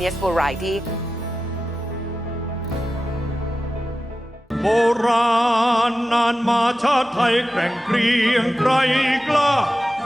Genius Variety โบราณนานมาชาติไทยแกร่งเกรียงไกรกล้า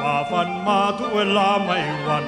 ฝ่าฟันมาทุกเวลาไม่หวัน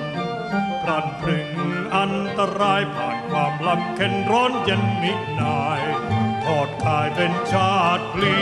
กลันพรึงอันตรายผ่านความลำเค็นร้อนเย็นมินาย ทอดกายเป็นชาติพลี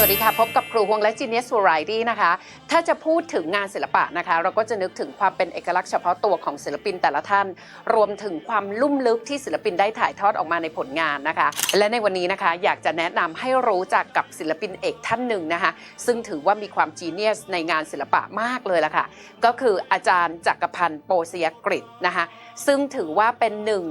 สวัสดีค่ะ พบกับครูฮวงและ Genius Variety นะคะ ถ้าจะพูดถึงงานศิลปะนะคะ เราก็จะนึกถึงความเป็นเอกลักษณ์เฉพาะตัวของศิลปินแต่ละท่าน รวมถึงความลุ่มลึกที่ศิลปินได้ถ่ายทอดออกมาในผลงานนะคะ และในวันนี้นะคะอยากจะแนะนำให้รู้จักกับศิลปินเอกท่านหนึ่งนะคะ ซึ่งถือว่ามีความจีเนียสในงานศิลปะมากเลยล่ะค่ะ ก็คืออาจารย์จักรพันธ์โปเซียกฤษนะคะ ซึ่งถือว่าเป็นหนึ่ง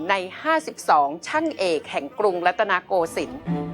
ใน 52 ช่างเอกแห่งกรุงรัตนโกสินทร์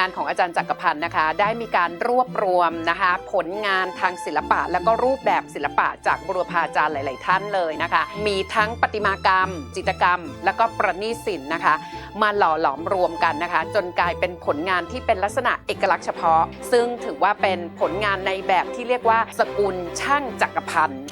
งานของอาจารย์จักรพันธ์นะคะ ได้มีการรวบรวมนะคะ ผลงานทางศิลปะ แล้วก็รูปแบบศิลปะจากบุรพาจารย์หลาย ๆ ท่านเลยนะคะ มีทั้งประติมากรรม จิตรกรรม แล้วก็ประณีตศิลป์นะคะ มาหล่อหลอมรวมกันนะคะ จนกลายเป็นผลงานที่เป็นลักษณะเอกลักษณ์เฉพาะ ซึ่งถือว่าเป็นผลงานในแบบที่เรียกว่า สกุลช่างจักรพันธ์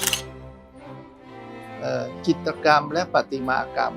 จิตรกรรมและประติมากรรม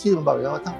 ชื่อมันบอกอยู่แล้วว่าทั้ง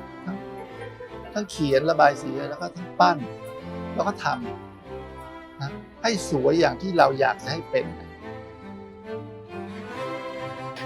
ทั้งเขียนระบายสีแล้วก็ทั้งปั้น แล้วก็ทำนะให้สวยอย่างที่เราอยากจะให้เป็น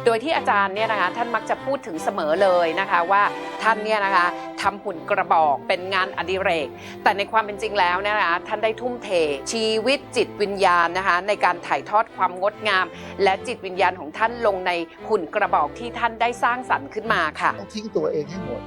โดยที่อาจารย์เนี่ยนะคะท่านมักจะพูดถึงเสมอเลยนะคะว่าท่านเนี่ยนะคะทำหุ่นกระบอกเป็นงานอดิเรก แต่ในความเป็นจริงแล้วเนี่ยนะคะท่านได้ทุ่มเท ชีวิตจิตวิญญาณนะคะในการถ่ายทอดความงดงาม และจิตวิญญาณของท่านลงในหุ่นกระบอกที่ท่านได้สร้างสรรค์ขึ้นมาค่ะต้องทิ้งตัวเองให้หมด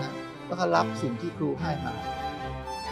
นะแล้วก็รับสิ่งที่ครูให้มา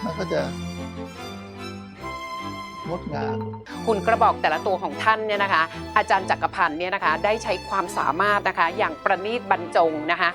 มันก็จะงดงามหุ่นกระบอกแต่ละตัวของท่านเนี่ยนะคะ อาจารย์จักรพันธ์เนี่ยนะคะได้ใช้ความสามารถนะคะอย่างประณีตบรรจงนะคะ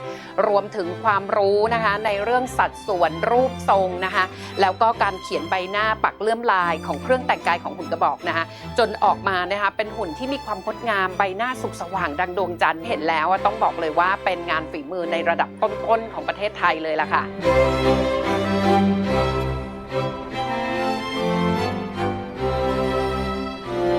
รวมถึงความรู้นะคะในเรื่องสัดส่วนรูปทรงนะคะ แล้วก็การเขียนใบหน้าปักเลื่อมลายของเครื่องแต่งกายของหุ่นกระบอกนะคะ จนออกมานะคะเป็นหุ่นที่มีความงดงามใบหน้าสุขสว่างดังดวงจันทร์เห็นแล้วต้องบอกเลยว่าเป็นงานฝีมือในระดับต้นๆของประเทศไทยเลยล่ะค่ะ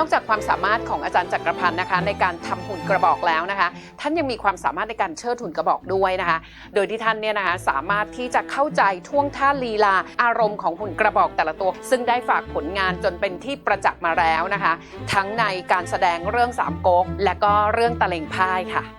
นอกจากความสามารถของอาจารย์จักรพันธ์นะคะ ในการทำหุ่นกระบอกแล้วนะคะ ท่านยังมีความสามารถในการเชิดหุ่นกระบอกด้วยนะคะ โดยที่ท่านเนี่ยนะคะสามารถที่จะเข้าใจท่วงท่าลีลาอารมณ์ของหุ่นกระบอกแต่ละตัว ซึ่งได้ฝากผลงานจนเป็นที่ประจักษ์มาแล้วนะคะ ทั้งในการแสดงเรื่องสามก๊กและก็เรื่องตะเลงพ่ายค่ะ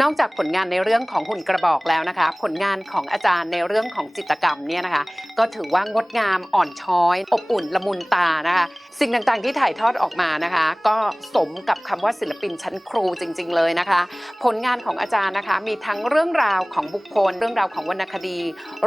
นอกจากผลงานในเรื่องของหุ่นกระบอกแล้วนะคะ ผลงานของอาจารย์ในเรื่องของจิตกรรมเนี่ยนะคะ ก็ถือว่างดงามอ่อนช้อย อบอุ่นละมุนตานะคะ สิ่งต่างๆที่ถ่ายทอดออกมานะคะ ก็สมกับคำว่าศิลปินชั้นครูจริง ๆ เลยนะคะ ผลงานของอาจารย์นะคะ มีทั้งเรื่องราวของบุคคล เรื่องราวของวรรณคดี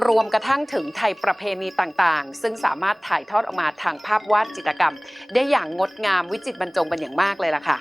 รวมกระทั่งถึงไทยประเพณีต่างๆ ซึ่งสามารถถ่ายทอดออกมาทางภาพวาดจิตรกรรม ได้อย่างงดงามวิจิตรบรรจงเป็นอย่างมากเลยล่ะค่ะ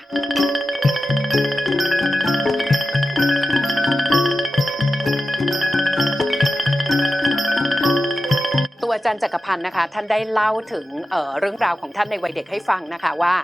จารย์จักรพันธ์นะคะ ท่านได้เล่าถึงเเรื่องราวของท่านในวัยเด็กให้ฟังนะคะว่า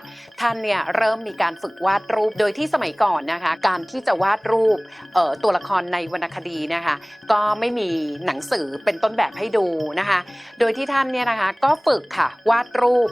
ท่านเนี่ยเริ่มมีการฝึกวาดรูปโดยที่สมัยก่อนนะคะ การที่จะวาดรูปตัวละครในวรรณคดีนะคะ ก็ไม่มีหนังสือเป็นต้นแบบให้ดูนะคะ โดยที่ท่านเนี่ยนะคะก็ฝึกค่ะวาดรูป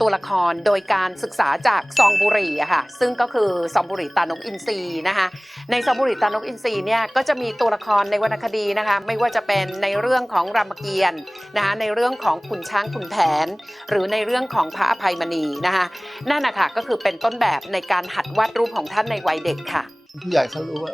ตัวละครโดยการศึกษาจากซองบุหรี่อะค่ะซึ่งก็คือซองบุหรี่ตานกอินทรีนะคะ ในซองบุหรี่ตานกอินทรีเนี่ยก็จะมีตัวละครในวรรณคดีนะคะ ไม่ว่าจะเป็นในเรื่องของรามเกียรติ์นะคะในเรื่องของขุนช้างขุนแผน หรือในเรื่องของพระอภัยมณีนะคะนั่นนะคะก็คือเป็นต้นแบบในการหัดวาดรูปของท่านในวัยเด็กค่ะผู้ใหญ่เขารู้ว่า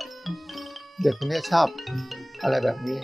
เด็กคนนี้ชอบอะไรแบบนี้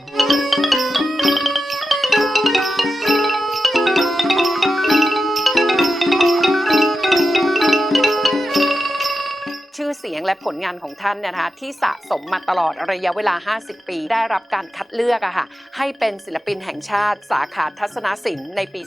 และผลงานของท่านนะคะที่สะสมมาตลอดระยะเวลา 50 ปี ได้รับการคัดเลือกอะค่ะให้เป็นศิลปินแห่งชาติ สาขาทัศนศิลป์ในปี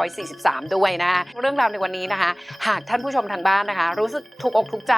2543 ด้วยนะ เรื่องราวในวันนี้นะคะ หากท่านผู้ชมทางบ้านนะคะ รู้สึกถูกอกถูกใจ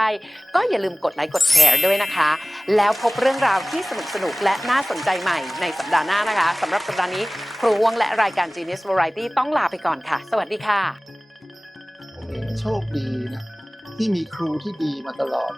ก็อย่าลืมกดไลค์กดแชร์ด้วยนะคะ แล้วพบเรื่องราวที่สนุกสนุกและน่าสนใจใหม่ในสัปดาห์หน้านะคะสำหรับสัปดาห์นี้ครูวงและรายการ Genius Variety ต้องลาไปก่อนค่ะ สวัสดีค่ะ ผมเองโชคดีนะ ที่มีครูที่ดีมาตลอด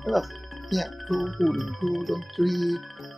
แล้วแบบเนี่ยครูหุ่นครูดนตรี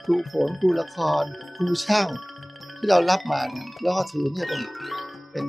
ครูโขนครูละคร ครูช่าง ที่เรารับมาเนี่ยแล้วก็ถือเนี่ยเป็นเป็น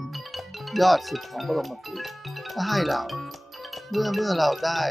ยอดสุดของพระบรมครูก็ให้เรา เมื่อเมื่อเราได้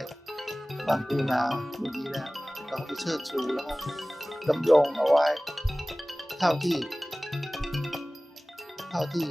ความกรุณาอย่างนี้แล้วเราก็จะเชิดชูแล้วก็ดำรงเอาไว้ เท่าที่ เท่าที่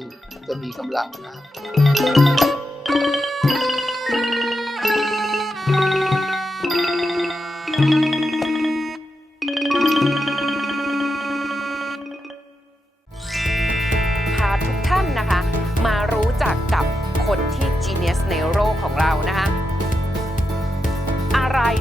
จะมีกำลังนะครับ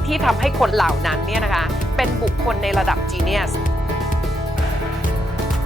ที่ทำให้คนเหล่านั้นเนี่ยนะคะ เป็นบุคคลในระดับ Genius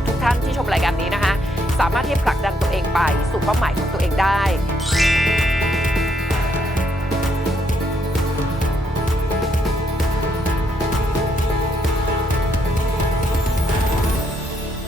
ทุกท่านที่ชมรายการนี้นะคะ สามารถที่จะผลักดันตัวเองไปสู่เป้าหมายของตัวเองได้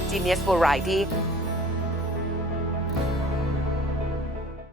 Genius Variety